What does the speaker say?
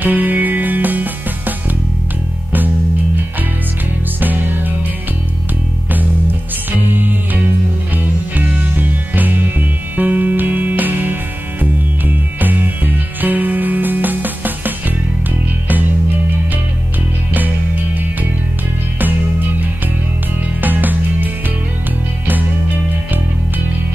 Mm-hmm.